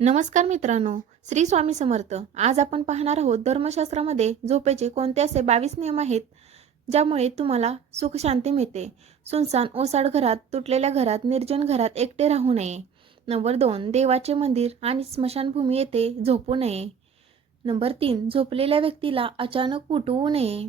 नमस्कार मित्रांनो श्री स्वामी समर्थ. आज आपण पाहणार आहोत धर्मशास्त्रामध्ये झोपेचे कोणते असे बावीस नियम आहेत ज्यामुळे तुम्हाला सुख शांती मिळते. सुनसान ओसाड घरात तुटलेल्या घरात निर्जन घरात एकटे राहू नये. नंबर दोन देवाचे मंदिर आणि स्मशानभूमी येथे झोपू नये. नंबर तीन झोपलेल्या व्यक्तीला अचानक उठवू नये.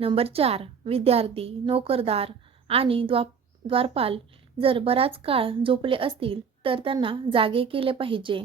नंबर चार विद्यार्थी नोकरदार आणि द्वा द्वारपाल जर बराच काळ झोपले असतील तर त्यांना जागे केले पाहिजे.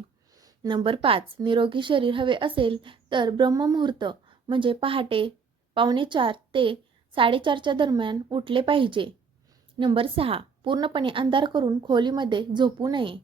नंबर पाच निरोगी शरीर हवे असेल तर ब्रह्ममुहूर्त म्हणजे पहाटे पावणे चार ते साडेचारच्या दरम्यान उठले पाहिजे. नंबर सहा पूर्णपणे अंधार करून खोलीमध्ये झोपू नये.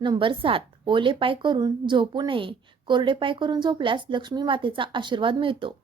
नंबर सात ओले पाय करून झोपू नये. कोरडे पाय करून झोपल्यास लक्ष्मी मातेचा आशीर्वाद मिळतो.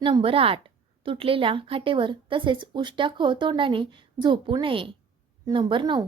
नंबर आठ तुटलेल्या खाटेवर तसेच उष्ट्या खो तोंडाने झोपू नये. नंबर नऊ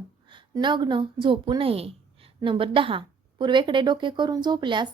नग्न झोपू नये. नंबर दहा. पूर्वेकडे डोके करून झोपल्यास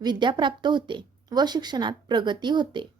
विद्या प्राप्त होते व शिक्षणात प्रगती होते.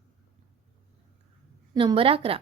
नंबर अकरा.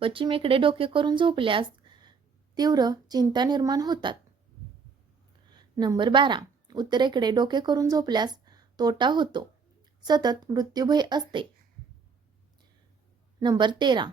पश्चिमेकडे डोके करून झोपल्यास तीव्र चिंता निर्माण होतात. नंबर बारा. उत्तरेकडे डोके करून झोपल्यास तोटा होतो. सतत मृत्यूभय असते. नंबर तेरा.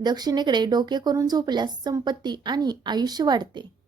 दक्षिणेकडे डोके करून झोपल्यास संपत्ती आणि आयुष्य वाढते.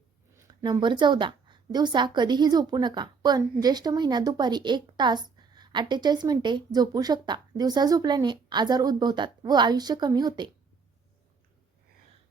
नंबर चौदा. दिवसा कधीही झोपू नका पण ज्येष्ठ महिन्यात दुपारी एक तास अठ्ठेचाळीस मिनिटे झोपू शकता. दिवसा झोपल्याने आजार उद्भवतात व आयुष्य कमी होते.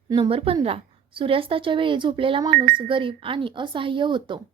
नंबर पंधरा. सूर्यास्ताच्या वेळी झोपलेला माणूस गरीब आणि असहाय्य होतो.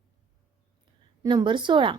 नंबर सोळा.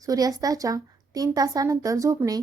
सूर्यास्ताच्या तीन तासानंतर झोपणे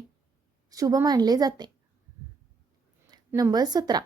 शुभ मानले जाते. नंबर सतरा.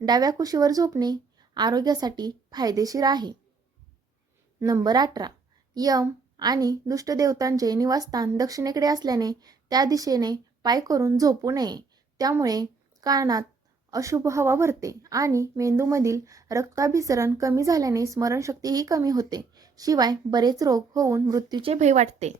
डाव्या कुशीवर झोपणे आरोग्यासाठी फायदेशीर आहे. नंबर अठरा. यम आणि दुष्टदेवतांचे निवासस्थान दक्षिणेकडे असल्याने त्या दिशेने पाय करून झोपू नये. त्यामुळे कानात अशुभ हवा भरते आणि मेंदूमधील रक्ताभिसरण कमी झाल्याने स्मरणशक्तीही कमी होते. शिवाय बरेच रोग होऊन मृत्यूचे भय वाटते.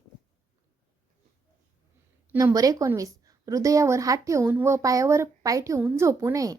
नंबर एकोणवीस. हृदयावर हात ठेवून व पायावर पाय ठेवून झोपू नये.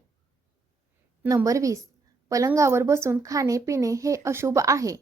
नंबर वीस. पलंगावर बसून खाणे पिणे हे अशुभ आहे.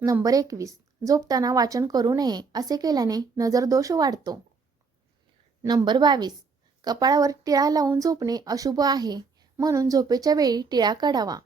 नंबर एकवीस. झोपताना वाचन करू नये असे केल्याने नजरदोष वाढतो. नंबर बावीस. कपाळावर टिळा लावून झोपणे अशुभ आहे म्हणून झोपेच्या वेळी टिळा काढावा.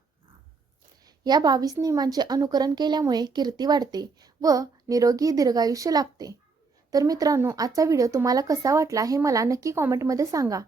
या बावीस नियमांचे अनुकरण केल्यामुळे कीर्ती वाढते व निरोगी दीर्घायुष्य लाभते. तर मित्रांनो आजचा व्हिडिओ तुम्हाला कसा वाटला हे मला नक्की कॉमेंटमध्ये सांगा.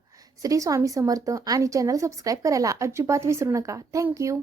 श्री स्वामी समर्थ आणि चॅनल सबस्क्राईब करायला अजिबात विसरू नका. थँक्यू